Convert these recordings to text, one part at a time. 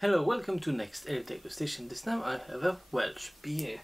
Hello, welcome to next Ale station. This time I have a Welsh beer.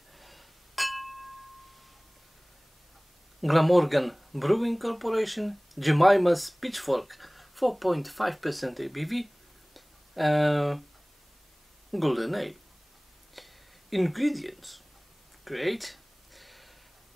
Glamorgan Brewing Corporation, Jemima's Pitchfork, 4.5% ABV, uh, Golden Ale. Ingredients: Great.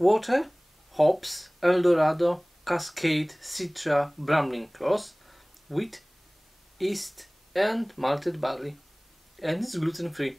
Water, hops, Eldorado, Cascade, Citra, Bramling Cross, wheat, yeast, and malted barley. And it's gluten free.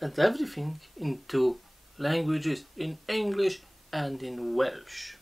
And everything in two languages in English and in Welsh.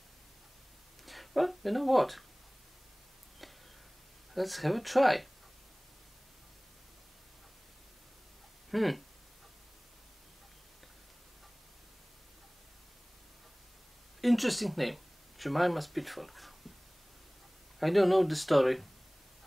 Well, you know what? Let's have a try. Hmm. Interesting name. Jemima's Pitchfork. I don't know the story,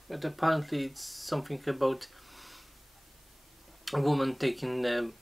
but apparently it's something about a woman taking um,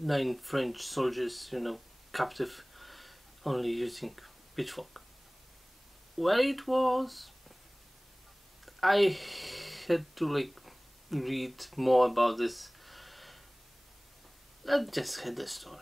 nine French soldiers, you know, captive, only using pitchfork. Where it was, I had to like read more about this. I just had the story.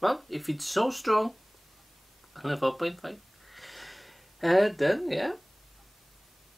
Well, if it's so strong, on a 4.5, uh, then yeah,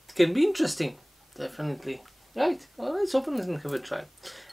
it can be interesting, definitely. Right, well, let's open and have a try.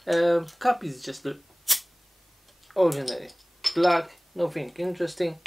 Um, cup is just the ordinary black, nothing interesting.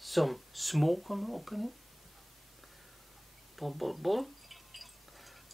Some smoke on opening. Ball, ball, ball.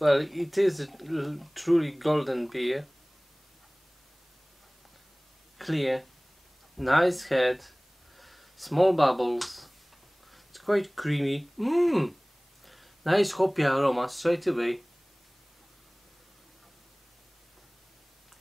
Well, it is a truly golden beer clear, nice head, small bubbles, it's quite creamy, mmm, nice hoppy aroma straight away,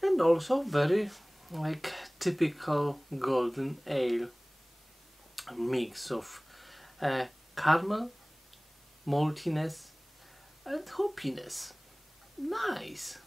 and also very like typical golden ale mix of uh, caramel, maltiness and hoppiness, nice.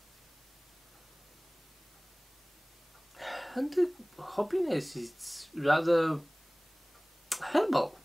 and the hoppiness is rather herbal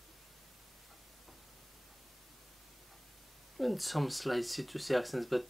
and some slight citrusy accents but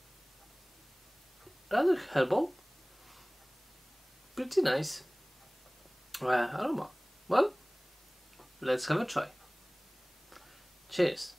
rather herbal. Pretty nice. Uh, aroma. Well let's have a try. Cheers.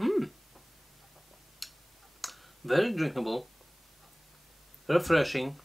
Mmm very drinkable, refreshing,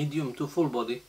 medium to full body,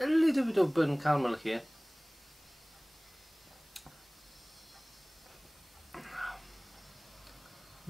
a little bit of burnt caramel here,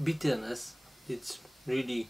bitterness, it's really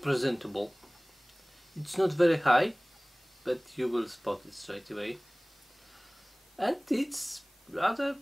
presentable it's not very high, but you will spot it straight away. And it's rather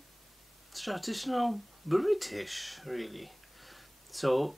traditional British, really. So,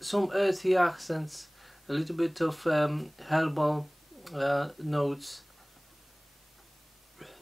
some earthy accents, a little bit of um, herbal uh, notes,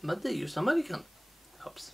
but they use American hops.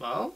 Well,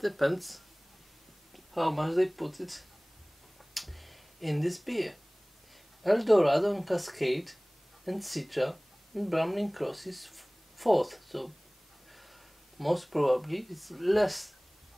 depends how much they put it in this beer. Eldorado and Cascade and Citra and Bramling Cross is fourth, so most probably it's less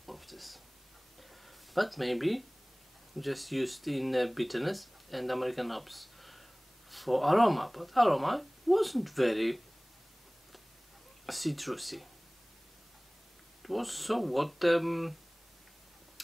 of this. But maybe just used in uh, bitterness and American hops for aroma, but aroma wasn't very citrusy. It was somewhat um,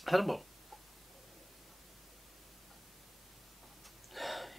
herbal.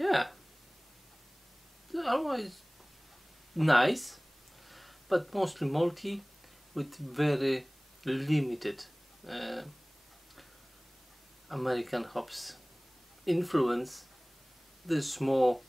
yeah the aroma is nice but mostly malty with very limited uh, American hops influence this more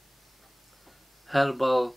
herbal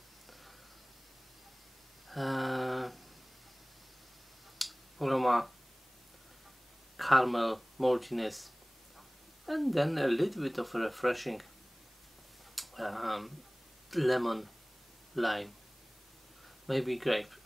uh, aroma caramel maltiness and then a little bit of refreshing um, lemon, lime, maybe grapefruit.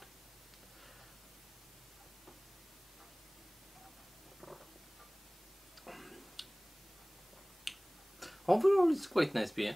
Overall it's quite nice beer.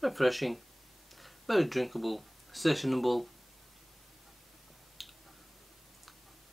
Refreshing, very drinkable, sessionable.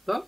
Well,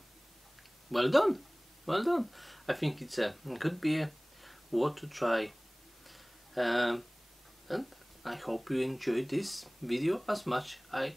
well done, well done. I think it's a good beer, worth to try. Um, and I hope you enjoyed this video as much I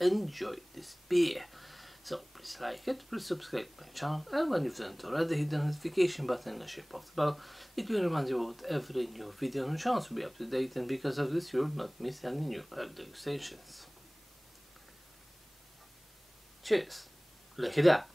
enjoyed this beer. So please like it, please subscribe to my channel and when you've done it already hit the notification button in the shape of the bell. It will remind you about every new video on the channel to be up to date and because of this you will not miss any new update stations. Cheers! Look at that!